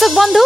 दर्शक बन्धु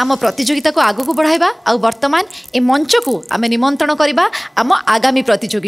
आम प्रतियोगिताको आउ बर्तमान ए मञ्चको आम निमन्त्रणा आम आगामी से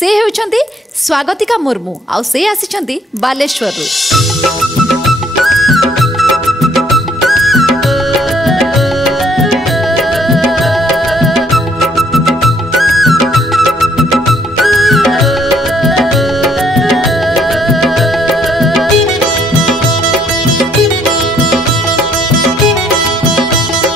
सेन्ट्र स्वागतिका मुर्मु बालेश्वर बालेश्वरू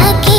aquí.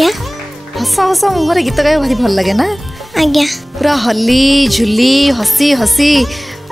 ଆଜ୍ଞା ହସ ହସ ମୁହଁରେ ଗୀତ ଗାଇବା ଭାରି ଭଲ ଲାଗେ ନା ଆଜ୍ଞା ପୁରା ହଲି ଝୁଲି ହସି ହସି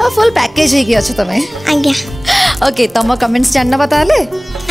ଆଉ ଫୁଲ୍ ପ୍ୟାକେଜ୍ ହେଇକି ଅଛ ତମେ ଆଜ୍ଞା ଓକେ ତମ କମେଣ୍ଟସ୍ ଜାଣିନେବା ତାହେଲେ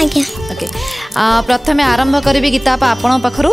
ଆଜ୍ଞା ଓକେ ପ୍ରଥମେ ଆରମ୍ଭ କରିବି ଗୀତା ଆପା ଆପଣଙ୍କ ପାଖରୁ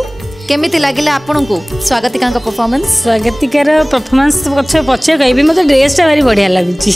କେମିତି ଲାଗିଲା ଆପଣଙ୍କୁ ସ୍ୱାଗତିକାଙ୍କ ପରଫର୍ମାନ୍ସ ସ୍ୱାଗତିକାର ପରଫର୍ମାନ୍ସ ପଛ ପଛ କହିବି ମୋତେ ଡ୍ରେସ୍ଟା ଭାରି ବଢ଼ିଆ ଲାଗୁଛି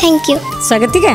ଥ୍ୟାଙ୍କ ୟୁ ସ୍ୱାଗତିକା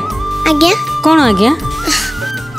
ଆଜ୍ଞା କ'ଣ ଆଜ୍ଞା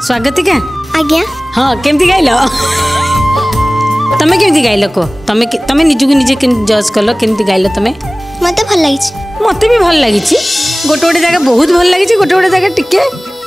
ସ୍ୱାଗତିକା ଆଜ୍ଞା ହଁ କେମିତି ଗାଇଲ तमे केमती गाइल को तमे तमे निजुक निजे के जज करलो केमती गाइल तमे मते भल लागिस मते भी भल लागिस गोटे गोटे जगह बहुत भल लागिस गोटे गोटे जगह टिके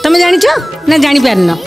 तमे जानिछ ना जानि पारनो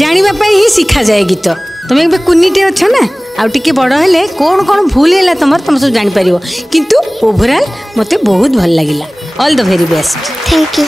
जानिबा पई ही सिखा जाय गीत तमे एक कुनीटे अछ ना आउ टिके बड़ हेले कोन कोन भूल हेला तमर तम सब जानि पारिबो किंतु ओवरऑल मते बहुत भल लागिला all the very best thank you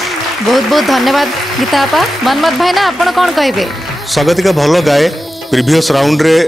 बहुत बहुत धन्यवाद गीता पा मनमत भाई ना आपण कोन कहबे स्वागतिक भल गाए प्रीवियस राउंड रे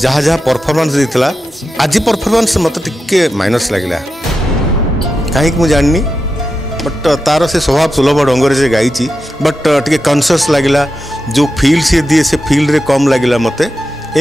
जहाँ जहाँ परफर्मान्स देता आज परफर्मान्स मत टे माइनस लगला कहीं मुझे जानी बट तार से स्वभाव सुलभ ढंग से गाई बट टे कनस लगला जो फिल सी दिए से फिल्ड में कम लगे मत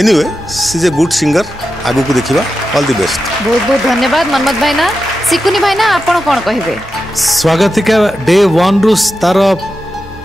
एनिवे सी जे गुड सिंगर आगे को देखा अल दि बेस्ट बहुत बहुत धन्यवाद मनमोद भाईना सिकुनी भाईना आप कौन कहते स्वागतिका डे वन रु तार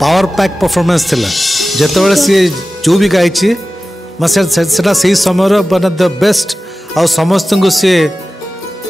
पावर पैक परफॉर्मेंस थिला जेते बेले सी जो भी गाई छी से समय मैं द बेस्ट आस्त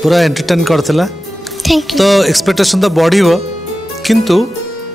पूरा एंटरटेन कर तो एक्सपेक्टेशन तो बढ़ो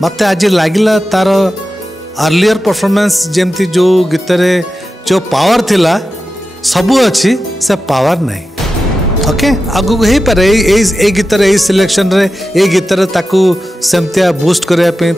मत आज लगला तार आर्लीयर परफॉर्मेंस जमती जो गीत जो पावर थी सब अच्छी से पावर ना ओके आगे को हो पारे ये गीतर ये सिलेक्शन रे ये गीतर ताकू बुस्ट करने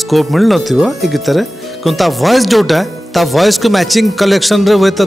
स्कोप मिल न गीतर कि वॉइस जोटा वॉइस को मैचिंग कलेक्शन रे हुए तो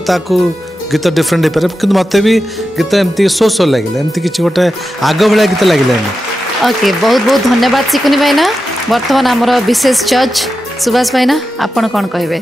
गीत डिफरेन्ट हो पारे कि मत भी गीत एम सो सो लगे एमती कि गोटे आग भाया गीत लगे ओके बहुत बहुत धन्यवाद सिकुनि भाईना बर्तमान आम विशेष जज सुभाष भाईना आप कौन कहे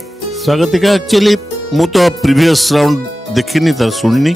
एक्चुअली मु तो प्रीवियस राउंड देखनी तर शुणनी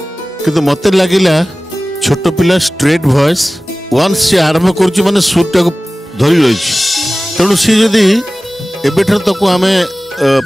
कि मत लगे छोट पा स्ट्रेट भयस वन्स आरंभ कर सुरटा को धरी रही तेणु सी जदि एवं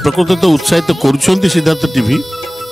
প্রকৃতত উৎসাহিত করুଛନ୍ତି সিদ্ধার্থ ଟିଭି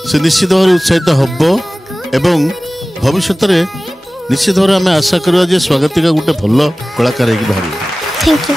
ସେ ନିଶ୍ଚିତ ଭାବରେ ଉତ୍ସାହିତ ହେବ ଏବଂ ଭବିଷ୍ୟତରେ ନିଶ୍ଚିତ ଭାବରେ ଆମେ ଆଶା କରିବା ଯେ ସ୍ୱାଗତିକା ଗୋଟେ ଭଲ କଳାକାର ହେଇକି ବାହାରିବ ଥ୍ୟାଙ୍କ ୟୁ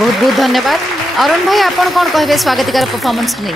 ବହୁତ ବହୁତ ଧନ୍ୟବାଦ ଅରୁଣ ଭାଇ ଆପଣ କ'ଣ କହିବେ ସ୍ୱାଗତିକାର ପରଫର୍ମାନ୍ସ ନେଇ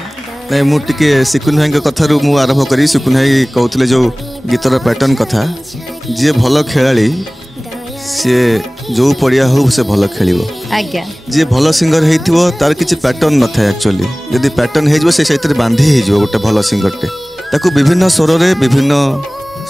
ନାଇଁ ମୁଁ ଟିକେ ସିକୁନ ଭାଇଙ୍କ କଥାରୁ ମୁଁ ଆରମ୍ଭ କରି ସିକୁନ ଭାଇ କହୁଥିଲେ ଯେଉଁ ଗୀତର ପ୍ୟାଟର୍ନ କଥା ଯିଏ ଭଲ ଖେଳାଳି ସିଏ ଯେଉଁ ପଡ଼ିଆ ହଉ ସେ ଭଲ ଖେଳିବ ଆଜ୍ଞା ଯିଏ ଭଲ ସିଙ୍ଗର ହେଇଥିବ ତାର କିଛି ପ୍ୟାଟର୍ନ ନଥାଏ ଆକ୍ଚୁଆଲି ଯଦି ପ୍ୟାଟର୍ନ ହେଇଯିବ ସେ ସେଇଥିରେ ବାନ୍ଧି ହେଇଯିବ ଗୋଟେ ଭଲ ସିଙ୍ଗରଟେ ତାକୁ ବିଭିନ୍ନ ସ୍ୱରରେ ବିଭିନ୍ନ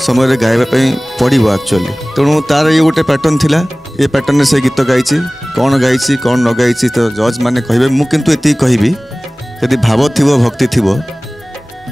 ସମୟରେ ଗାଇବା ପାଇଁ ପଡ଼ିବ ଆକ୍ଚୁଆଲି ତେଣୁ ତାର ଇଏ ଗୋଟେ ପ୍ୟାଟର୍ନ ଥିଲା ଏ ପ୍ୟାଟର୍ନରେ ସେ ଗୀତ ଗାଇଛି କ'ଣ ଗାଇଛି କ'ଣ ନ ଗାଇଛି ତ ଜଜ୍ ମାନେ କହିବେ ମୁଁ କିନ୍ତୁ ଏତିକି କହିବି ଯଦି ଭାବ ଥିବ ଭକ୍ତି ଥିବ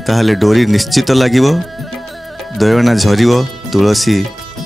ତାହେଲେ ଡୋରି ନିଶ୍ଚିତ ଲାଗିବ ଦୟଣା ଝରିବ ତୁଳସୀ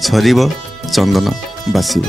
ଝରିବ ଚନ୍ଦନ ବାସିବ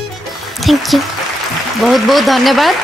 थैंक यू बहुत बहुत धन्यवाद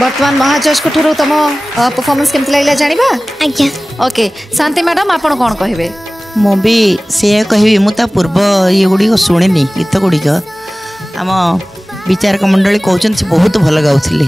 बर्तमान महाजज तुम परफॉर्मेंस केमती लगला जाना आज्ञा ओके शांति मैडम आप कौन कहे ମୁଁ ବି ସେୟା କହିବି ମୁଁ ତା ପୂର୍ବ ଇଏ ଗୁଡ଼ିକ ଶୁଣିନି ଗୀତ ଗୁଡ଼ିକ ଆମ ବିଚାରକ ମଣ୍ଡଳୀ କହୁଛନ୍ତି ସେ ବହୁତ ଭଲ ଗାଉଥିଲେ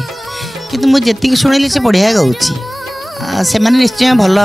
କିନ୍ତୁ ମୁଁ ଯେତିକି ଶୁଣିଲି ସେ ବଢ଼ିଆ ଗାଉଛି ସେମାନେ ନିଶ୍ଚୟ ଭଲ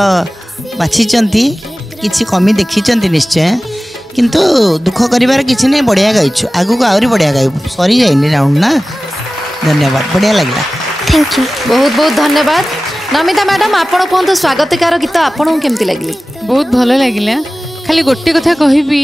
ବାଛିଛନ୍ତି କିଛି କମି ଦେଖିଛନ୍ତି ନିଶ୍ଚୟ କିନ୍ତୁ ଦୁଃଖ କରିବାର କିଛି ନାହିଁ ବଢ଼ିଆ ଗାଇଛୁ ଆଗକୁ ଆହୁରି ବଢ଼ିଆ ଗାଇବୁ ସରିଯାଇନି ରାଉଣ୍ଡ ନା ଧନ୍ୟବାଦ ବଢ଼ିଆ ଲାଗିଲା ଥ୍ୟାଙ୍କ ୟୁ ବହୁତ ବହୁତ ଧନ୍ୟବାଦ ନମିତା ମ୍ୟାଡ଼ାମ୍ ଆପଣ କୁହନ୍ତୁ ସ୍ୱାଗତିକାର ଗୀତ ଆପଣଙ୍କୁ କେମିତି ଲାଗିଲା ବହୁତ ଭଲ ଲାଗିଲା ଖାଲି ଗୋଟେ କଥା କହିବି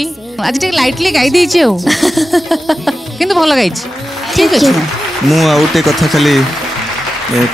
ଆଜି ଟିକେ ଲାଇଟଲି ଗାଇଦେଇଛି ଆଉ କିନ୍ତୁ ଭଲ ଗାଇଛି ଠିକ୍ ଅଛି ମୁଁ ଆଉ ଗୋଟେ କଥା ଖାଲି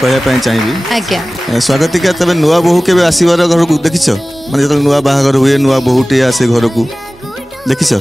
କହିବା ପାଇଁ ଚାହିଁବି ଆଜ୍ଞା ସ୍ୱାଗତିକା ତେବେ ନୂଆ ବୋହୂ କେବେ ଆସିବାର ଘରକୁ ଦେଖିଛ ମାନେ ଯେତେବେଳେ ନୂଆ ବାହାଘର ହୁଏ ନୂଆ ବୋହୂଟିଏ ଆସେ ଘରକୁ ଦେଖିଛ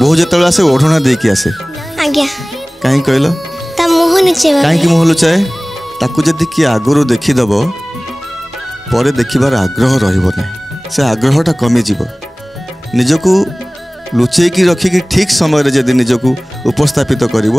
ବୋହୁ ଯେତେବେଳେ ଆସେ ଓଢ଼ଣା ଦେଇକି ଆସେ ଆଜ୍ଞା କାହିଁକି କହିଲ ତା ମୁହଁ ଲୁଚାଏ କାହିଁକି ମୁହଁ ଲୁଚାଏ ତାକୁ ଯଦି କିଏ ଆଗରୁ ଦେଖିଦେବ ପରେ ଦେଖିବାର ଆଗ୍ରହ ରହିବ ନାହିଁ ସେ ଆଗ୍ରହଟା କମିଯିବ ନିଜକୁ ଲୁଚେଇକି ରଖିକି ଠିକ୍ ସମୟରେ ଯଦି ନିଜକୁ ଉପସ୍ଥାପିତ କରିବ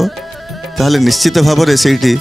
ତାହେଲେ ନିଶ୍ଚିତ ଭାବରେ ସେଇଠି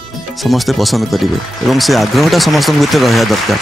ସମସ୍ତେ ପସନ୍ଦ କରିବେ ଏବଂ ସେ ଆଗ୍ରହଟା ସମସ୍ତଙ୍କ ଭିତରେ ରହିବା ଦରକାର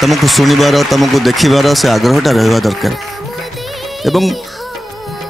ତୁମକୁ ଶୁଣିବାର ତୁମକୁ ଦେଖିବାର ସେ ଆଗ୍ରହଟା ରହିବା ଦରକାର ଏବଂ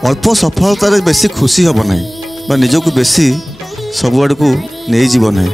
অল্প সফলতার বেশি খুশি হব না বা নিজক বেশি সব আড়ক নিয়ে যাব না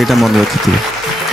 এইটা মনে রাখি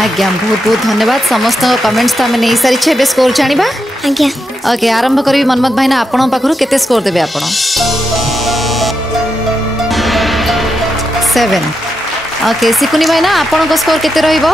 আজ্ঞা বহুত বহুত ধন্যবাদ সমস্ত কমেন্টস তো আমি নিয়ে সারিছে এবার স্কোর জাঁবা আজ্ঞা ওকে আরম্ভ করবি ভাই না আপনার পাখু কেতে স্কোর দেবে আপনার সেভেন ওকে সিকুনি ভাই না আপনার স্কোর কেতে রহব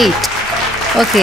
এইট ওকে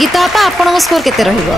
গীতা আপা আপনার স্কোর কেতে রহব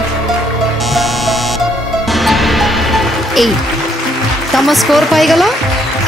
एट तुम स्कोर पाईल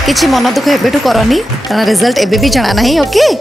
किसी मन दुख एब करनी कारण रिजल्ट एबे भी जाना ना ओके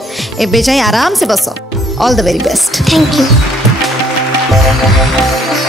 एबे आराम से बस all the very best thank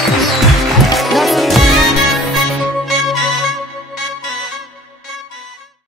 you